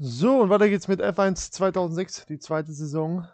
So, und weiter geht's mit F1 2006, die zweite Saison.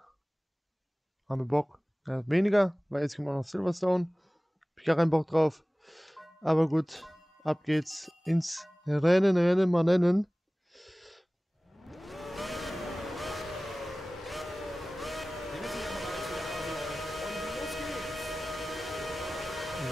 Haben wir Bock? Ja, weniger, weil jetzt kommt auch noch Silverstone. Hab ich gar keinen Bock drauf. Aber gut, ab geht's ins Rennen, Rennen, mal nennen.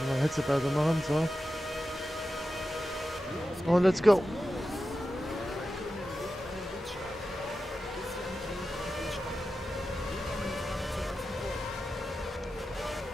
Mal Headset weiter machen, so. Und let's go.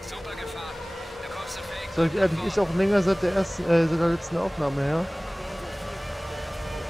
Super gefahren. Der kurze Fake. Sag ich ehrlich, ist auch länger seit der ersten, äh, seit der letzten Aufnahme her.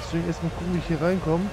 Deswegen erstmal gucken, wie ich hier reinkomme.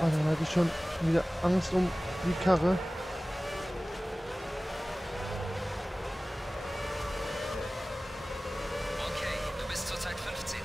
Ah, dann hatte ich schon wieder Angst um die Karre. Okay, du bist zurzeit 15.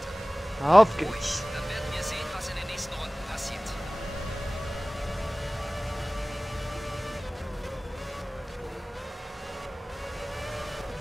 Auf geht's.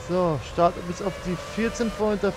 So, starten bis auf die 14 vor hinter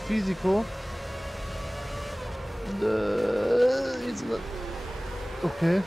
mal- Okay.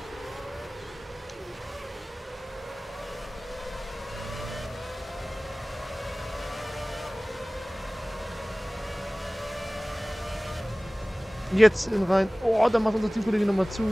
Jetzt in rein. Oh, da macht unser Teamkollege nochmal zu.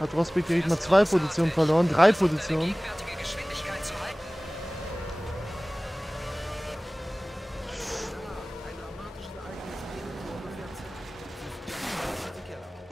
Hat Rosbeck direkt mal zwei Positionen verloren. Drei Positionen.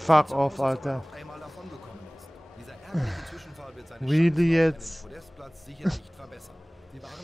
Sie waren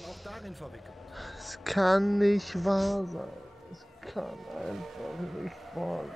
auch darin verwickelt. Es kann nicht wahr sein. Es kann einfach nicht wahr sein.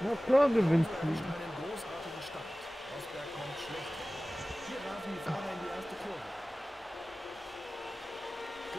Na klar gewinnt sie.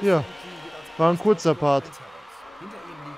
Ja, war ein kurzer Part.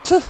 Platz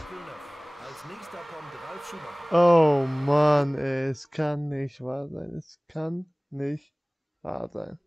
Oh Mann, ey, es kann nicht wahr sein. Es kann nicht wahr sein.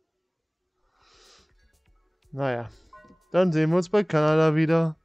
Naja, dann sehen wir uns bei Kanada wieder.